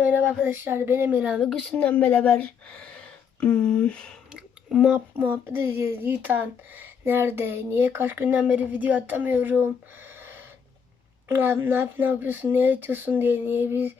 Merhaba arkadaşlar ben Emirhan ve Gülsün'den beraber hmm, muhab muhabbet edeceğiz. Yiğitan nerede? Niye kaç günden beri video atamıyorum? Ne, ne, yap- ne yapıyorsun? Ne yapıyorsun diye niye biz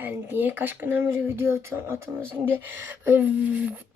yani niye kaç günden beri video atam atamıyorsun diye böyle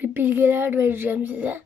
bilgiler vereceğim size.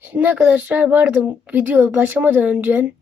Şimdi arkadaşlar arada video başlamadan önce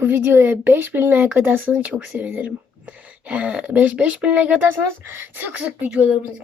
bu videoya 5000 like atarsanız çok sevinirim. Yani 5 5000 like atarsanız sık sık videolarımız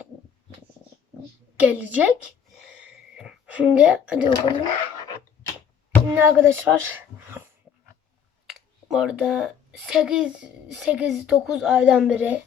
gelecek. Şimdi hadi bakalım. Şimdi arkadaşlar bu arada 8 8 9 aydan beri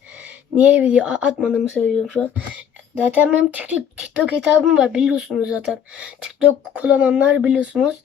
niye video atmadığımı söylüyorum şu an. Zaten benim TikTok, TikTok hesabım var biliyorsunuz zaten. TikTok kullananlar biliyorsunuz.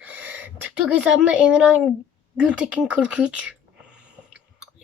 TikTok hesabımda Emirhan Gültekin 43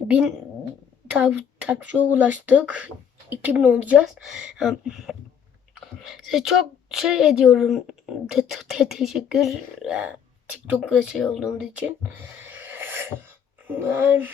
bin tak takipçiye ulaştık. 2000 olacağız. Yani size çok şey ediyorum. Te te teşekkür e, TikTok'ta şey olduğum için. Yani,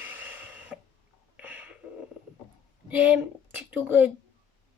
hem TikTok'ta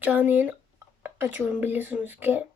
canlı yayın açıyorum biliyorsunuz ki.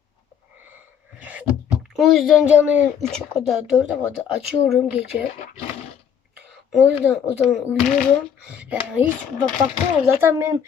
O yüzden canlı yayın 3'e kadar 4'e kadar açıyorum gece. O yüzden o zaman uyuyorum. Yani hiç bak bakmıyorum. Zaten benim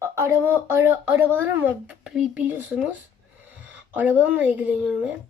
araba ara, arabalarım var bi- biliyorsunuz. Arabalarımla ilgileniyorum hep.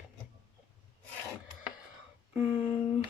Hmm,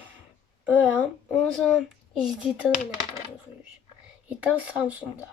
öyle. Ondan sonra İzditan'ı nerede oturuyor? İzditan Samsun'da.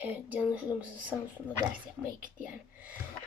Evet yanlış olmasın Samsun'da ders yapmaya gitti yani.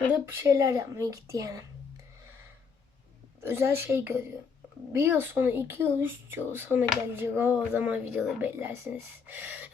Orada bir şeyler yapmaya gitti yani. Özel şey görüyor. Bir yıl sonra, iki yıl, üç yıl sonra gelecek. O, zaman videoları beklersiniz.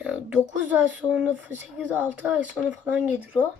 Yani 9 ay sonra, 8, 6 ay sonra falan gelir o.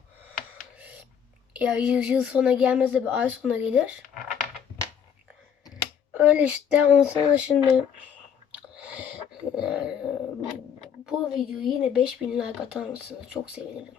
Ya yıl, yıl sonra gelmez de bir ay sonra gelir. Öyle işte. Ondan sonra şimdi eee, bu videoyu yine 5000 like atar mısınız? Çok sevinirim.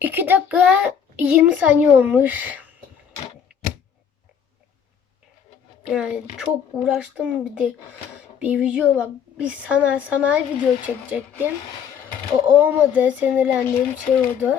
2 dakika 20 saniye olmuş. Yani çok uğraştım bir de bir video var. Bir sanayi, sanayi video çekecektim. O olmadı. Sinirlendiğim şey oldu.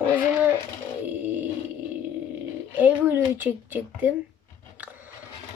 O zaman eee, ev videoyu çekecektim.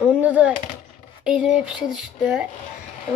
Onda da bir şey düştü.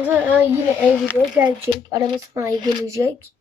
O zaman ha, yine ev video gelecek. Araba sanayi gelecek.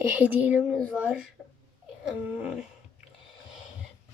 E, hediyelerimiz var. Hmm.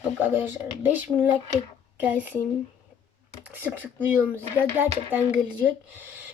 Bak arkadaşlar 5000 like gel- gelsin. Sık sık videomuz da gerçekten gelecek.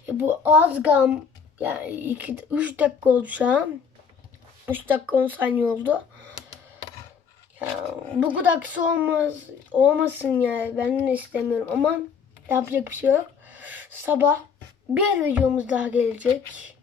E, bu az gam yani 3 dakika oldu şu an. 3 dakika 10 saniye oldu. Ya, bu kadar kısa olmaz, olmasın yani. Ben de istemiyorum ama yapacak bir şey yok. Sabah bir videomuz daha gelecek.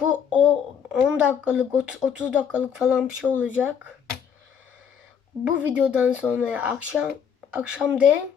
Bu o 10 dakikalık, ot- 30 dakikalık falan bir şey olacak. Bu videodan sonra akşam akşam de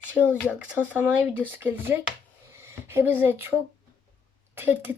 şey olacak. sa- Sanayi videosu gelecek. Hepinize çok te- te-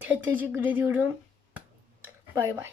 te- teşekkür ediyorum. Bay bay.